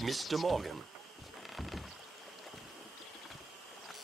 Mr. Morgan.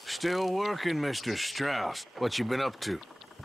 Still working, Mr. Strauss. What you been up to?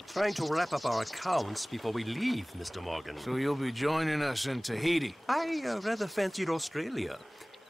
Trying to wrap up our accounts before we leave, Mr. Morgan. So you'll be joining us in Tahiti? I uh, rather fancied Australia.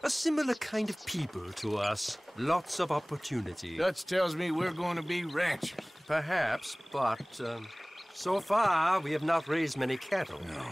A similar kind of people to us. Lots of opportunity. Dutch tells me we're going to be ranchers. Perhaps, but um, so far we have not raised many cattle. No.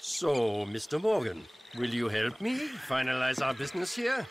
So, Mr. Morgan, will you help me finalize our business here?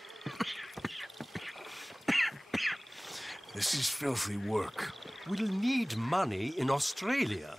This is filthy work. We'll need money in Australia.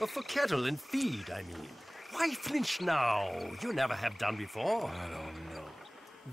Uh, For cattle and feed, I mean. Why flinch now? You never have done before. I don't know.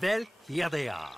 Well, here they are.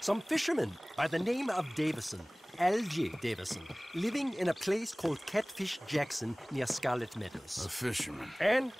Some fishermen by the name of Davison, L.J. Davison, living in a place called Catfish Jackson near Scarlet Meadows. A fisherman. And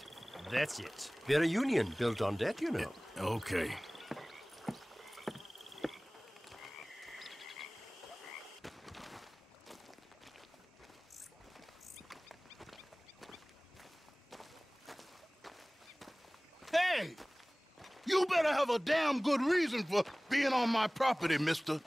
that's it. We're a union built on debt, you know. Okay. Hey! You better have a damn good reason for being on my property, mister.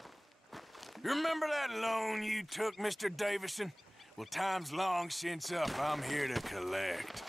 You remember that loan you took, Mr. Davison? Well, time's long since up. I'm here to collect.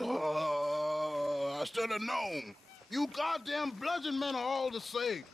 Oh, I should have known. You goddamn bludgeon men are all the same.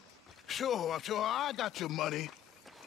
Sure, sure, I got your money.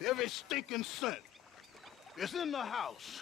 Every stinking cent. It's in the house.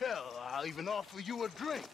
Hell, I'll even offer you a drink.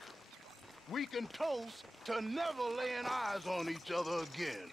We can toast to never laying eyes on each other again.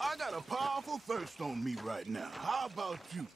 I got a powerful thirst on me right now. How about you?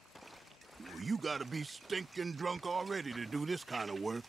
Well, you gotta be stinking drunk already to do this kind of work.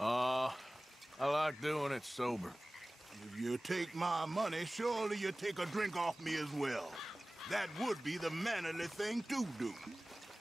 Uh, I like doing it sober. If you take my money, surely you take a drink off me as well. That would be the mannerly thing to do.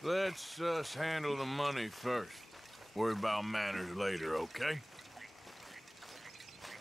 Let's us handle the money first. Worry about manners later, okay?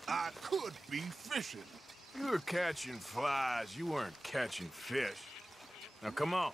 I could be fishing. You were catching flies. You weren't catching fish. Now, come on.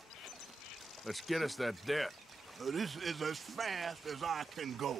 Let's get us that debt. Uh, This is as fast as I can go.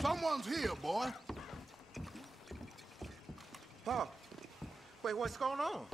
Someone's here, boy. Paul, wait, what's going on?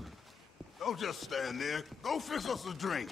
Don't just stand there. Go fix us a drink.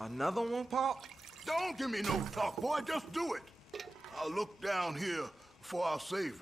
Another one, Paul? Don't give me no talk, boy. Just do it. I'll look down here for our savings.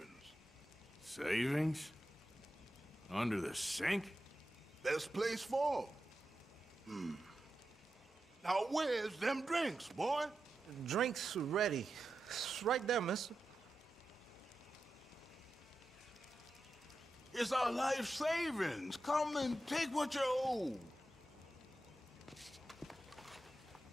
Savings? Under the sink? Best place for 'em. Hmm. Now, where's them drinks, boy? Drinks ready. It's right there, mister. It's our life savings. Come and take what you owe.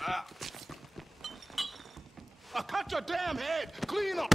Ah. I cut your damn head. Clean up.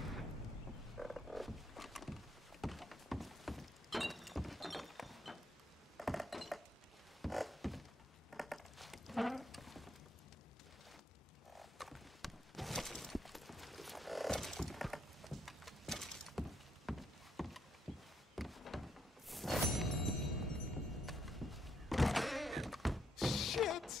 Shit!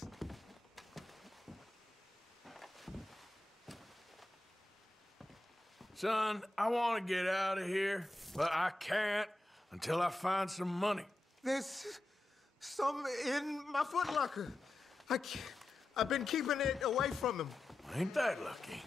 Son, I want to get out of here, but I can't until I find some money. There's some in my footlocker. I I've been keeping it away from him. Ain't that lucky?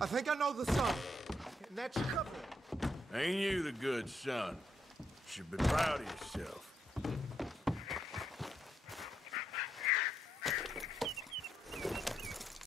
I think I know the song. And that's your cover. Ain't you the good son? Should be proud of yourself.